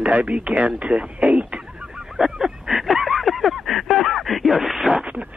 and I began to hate your softness,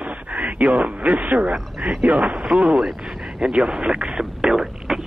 your viscera, your fluids, and your flexibility.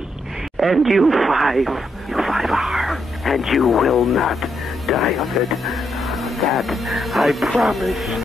And you five, you five are, and you will not die of it. That I promise.